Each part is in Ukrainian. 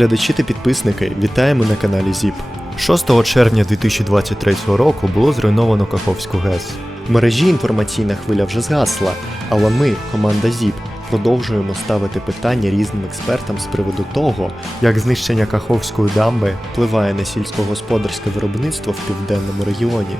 глядачі та підписники, вітаємо на каналі ЗІП. 6 червня 2023 року було зруйновано Каховську ГЕС. В мережі інформаційна хвиля вже згасла, але ми, команда ЗІП, продовжуємо ставити питання різним експертам з приводу того, як знищення Каховської дамби впливає на сільськогосподарське виробництво в південному регіоні.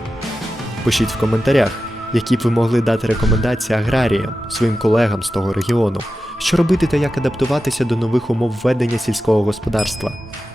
Пишіть в коментарях, які б ви могли дати рекомендації аграріям, своїм колегам з того регіону, що робити та як адаптуватися до нових умов ведення сільського господарства.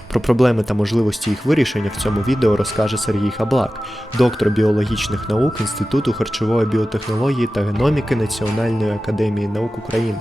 Про проблеми та можливості їх вирішення в цьому відео розкаже Сергій Хаблак, доктор біологічних наук Інституту харчової біотехнології та геноміки Національної академії наук України.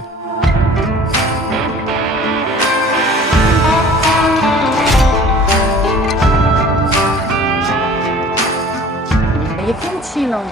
Яким чином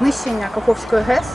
знищення Каховської ГЕС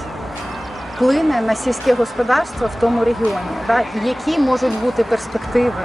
вплине на сільське господарство в тому регіоні? Да? Які можуть бути перспективи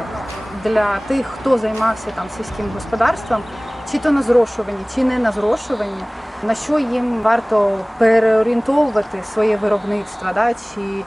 для тих, хто займався там сільським господарством, чи то на зрошуванні, чи не на зрошуванні? На що їм варто переорієнтовувати своє виробництво, да? чи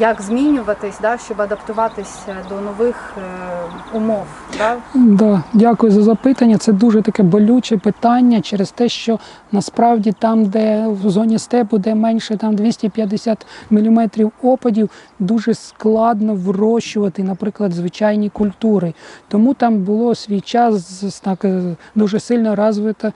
як змінюватись, да? щоб адаптуватися до нових е, умов? Да? Да, дякую за запитання. Це дуже таке болюче питання через те, що насправді там, де в зоні степу, де менше там 250 мм опадів, дуже складно вирощувати, наприклад, звичайні культури. Тому там було свій час так, е, дуже сильно розвите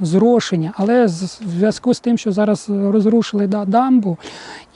зрошення. Але в зв'язку з тим, що зараз розрушили да, дамбу,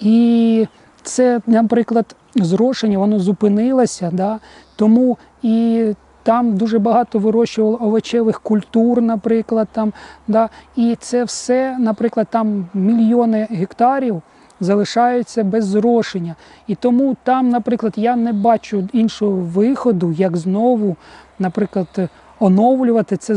і це, наприклад, зрошення, воно зупинилося, да, тому і там дуже багато вирощувало овочевих культур, наприклад, там, да, і це все, наприклад, там мільйони гектарів залишаються без зрошення. І тому там, наприклад, я не бачу іншого виходу, як знову, наприклад, оновлювати це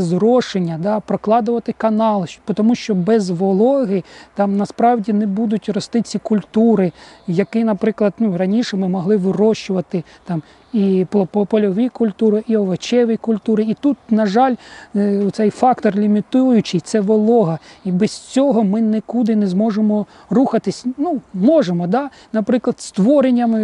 зрошення, да, прокладувати канал, тому що без вологи там насправді не будуть рости ці культури, які, наприклад, ну, раніше ми могли вирощувати там і по- по- польові культури, і овочеві культури. І тут, на жаль, е, цей фактор лімітуючий це волога. І без цього ми нікуди не зможемо рухатись. Ну, можемо, да? наприклад, створенням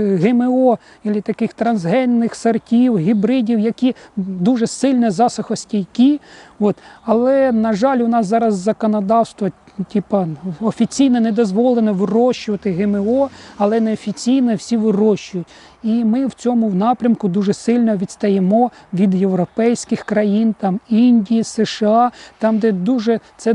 ГМО або таких трансгенних сортів, гібридів, які дуже сильно засухостійкі. От. Але, на жаль, у нас зараз законодавство. Типа офіційно не дозволено вирощувати ГМО, але неофіційно всі вирощують. І ми в цьому напрямку дуже сильно відстаємо від європейських країн, там Індії, США, там, де дуже це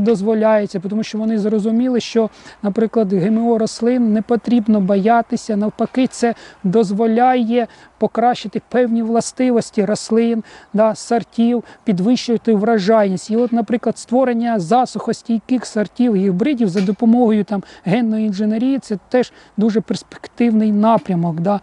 дозволяється, тому що вони зрозуміли, що, наприклад, ГМО рослин не потрібно боятися. Навпаки, це дозволяє покращити певні властивості рослин, да, сортів, підвищувати вражайність. І, от, наприклад, створення засухостійких сортів гібридів за допомогою там генної інженерії це теж дуже перспективний напрямок. Да.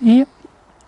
І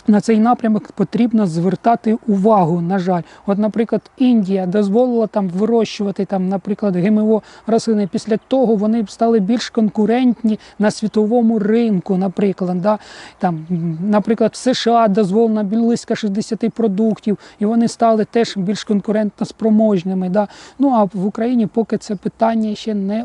на цей напрямок потрібно звертати увагу. На жаль, от, наприклад, Індія дозволила там вирощувати там, наприклад, ГМО рослини. Після того вони стали більш конкурентні на світовому ринку. Наприклад, да? там, наприклад, в США дозволено близько 60 продуктів, і вони стали теж більш конкурентно спроможними. Да? Ну а в Україні поки це питання ще не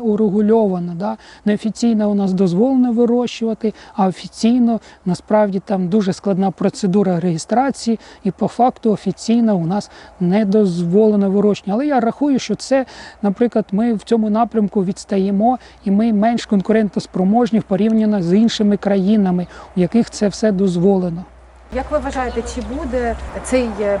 урегульовано. Да? Неофіційно у нас дозволено вирощувати, а офіційно насправді там дуже складна процедура реєстрації, і по факту офіційно у нас не дозволено вирощення. Але я рахую, що це, наприклад, ми в цьому напрямку відстаємо, і ми менш конкурентоспроможні порівняно з іншими країнами, у яких це все дозволено. Як ви вважаєте, чи буде цей е,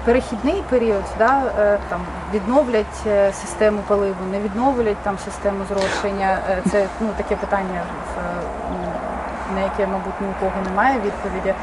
перехідний період, да, е, там відновлять е, систему поливу, не відновлять там систему зрошення? Це ну таке питання, на яке, мабуть, ні у кого немає відповіді.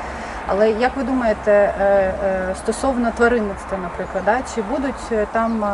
Але як ви думаєте, е, е, стосовно тваринництва, наприклад, да, чи будуть е, там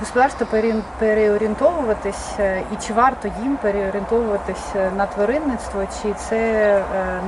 господарства переорі- переорієнтовуватись, і чи варто їм переорієнтовуватись на тваринництво, чи це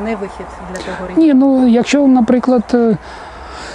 не вихід для того регіону? Ні, ну якщо, наприклад,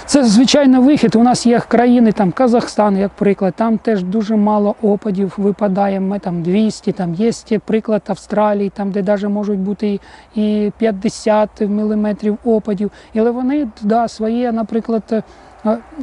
це звичайно вихід. У нас є країни, там Казахстан, як приклад, там теж дуже мало опадів випадає. Ми там 200, там є приклад Австралії, там де навіть можуть бути і 50 мм опадів. Але вони да, своє, наприклад,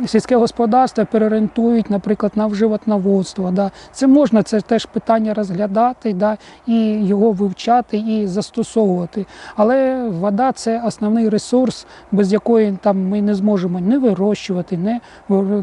сільське господарство переорієнтують, наприклад, на животноводство. Да. Це можна, це теж питання розглядати да, і його вивчати і застосовувати. Але вода це основний ресурс, без якої там ми не зможемо не вирощувати, не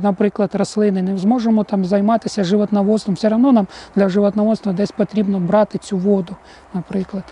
наприклад, рослини, не зможемо там займатися животноводством. Все одно нам для животноводства десь потрібно брати цю воду, наприклад.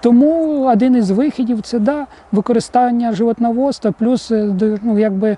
Тому один із вихідів це да, використання животноводства, плюс е, ну, якби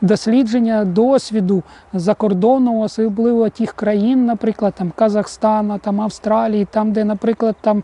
дослідження досвіду закордонного, особливо тих країн, наприклад, там Казахстана, там Австралії, там, де, наприклад, там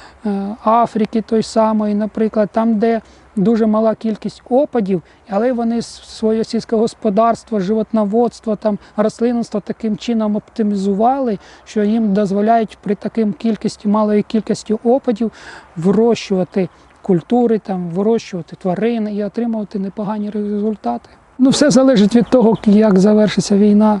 е, Африки той самої, наприклад, там, де дуже мала кількість опадів, але вони своє сільське господарство, животноводство, там рослинництво таким чином оптимізували, що їм дозволяють при таким кількості малої кількості опадів вирощувати культури, там вирощувати тварин і отримувати непогані результати. Ну, все залежить від того, як завершиться війна,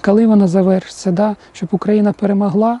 коли вона завершиться, да? щоб Україна перемогла.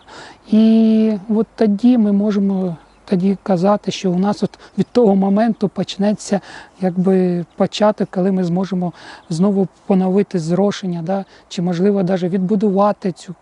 І от тоді ми можемо тоді казати, що у нас от від того моменту почнеться якби початок, коли ми зможемо знову поновити зрошення, да? чи можливо навіть відбудувати цю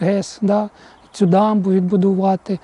ГЕС, да? цю дамбу відбудувати.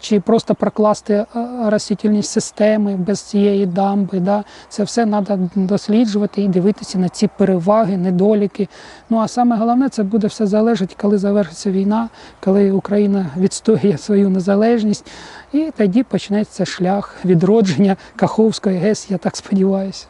Чи просто прокласти е, растительні системи без цієї дамби. Да? Це все треба досліджувати і дивитися на ці переваги, недоліки. Ну а саме головне, це буде все залежати, коли завершиться війна, коли Україна відстоює свою незалежність, і тоді почнеться шлях відродження Каховської ГЕС, я так сподіваюся.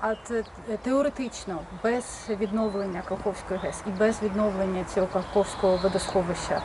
А те- теоретично, без відновлення Каховської ГЕС і без відновлення цього Каховського водосховища,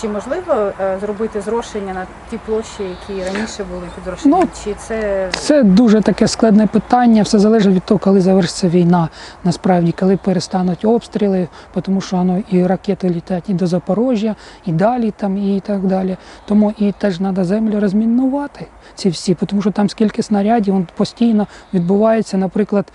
чи можливо е, зробити зрошення на ті площі, які раніше були під зрошенням? Ну, чи це Це дуже таке складне питання. Все залежить від того, коли завершиться війна. Насправді, коли перестануть обстріли, тому що воно і ракети літають і до Запорожжя, і далі там, і так далі. Тому і теж треба землю розмінувати ці всі, тому що там скільки снарядів, он постійно відбувається. Наприклад,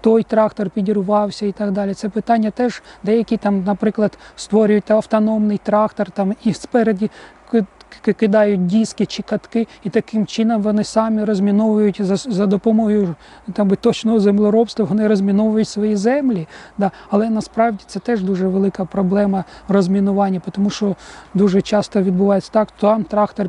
той трактор підірвався і так далі. Це питання теж деякі там, наприклад, створюють автономний трактор там і спереді ки- ки- кидають диски чи катки, і таким чином вони самі розміновують за, за допомогою там, точного землеробства, вони розміновують свої землі. Да. Але насправді це теж дуже велика проблема розмінування, тому що дуже часто відбувається так, там трактор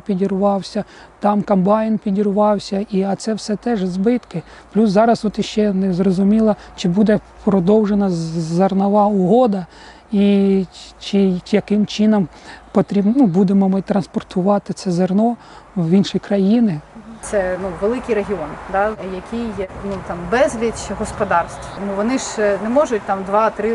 підірвався, там комбайн підірвався, і, а це все теж збитки. Плюс зараз от іще не зрозуміло, чи буде продовжена зернова угода. І чи, яким чином потрібно ну, будемо ми транспортувати це зерно в інші країни. це ну великий регіон, да, який є ну там безліч господарств. Ну вони ж е, не можуть там 2-3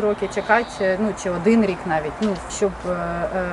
роки чекати, е, ну чи один рік навіть, ну щоб е, е,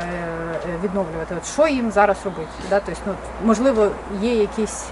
відновлювати. От що їм зараз робити? Да? Тобто, ну можливо, є якісь.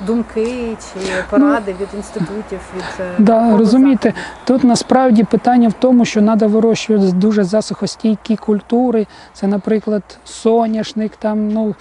Думки чи поради від інститутів від е, Да, розумієте, тут насправді питання в тому, що треба вирощувати дуже засухостійкі культури. Це, наприклад, соняшник, там, ну,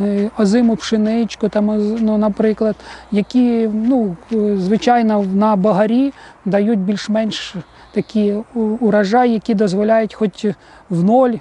е, озиму пшеничку, там, ну, наприклад, які, ну, е, звичайно, на багарі дають більш-менш такі урожаї, які дозволяють хоч в ноль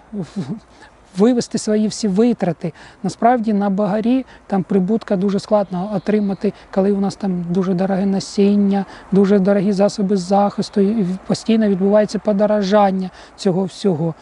вивести свої всі витрати. Насправді на багарі там прибутка дуже складно отримати, коли у нас там дуже дороге насіння, дуже дорогі засоби захисту, і постійно відбувається подорожання цього всього.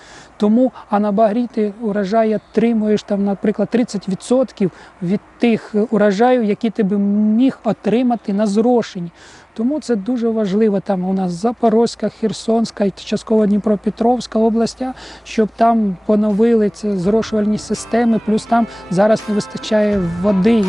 Тому а на багрі ти урожай отримуєш там, наприклад, 30% від тих урожаїв, які ти би міг отримати на зрошенні. Тому це дуже важливо. Там у нас Запорозька, Херсонська і частково Дніпропетровська областя, щоб там поновили ці зрошувальні системи. Плюс там зараз не вистачає води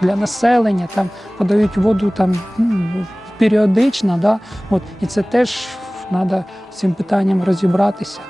для населення. Там подають воду там м, періодично. Да? От, і це теж треба цим питанням розібратися.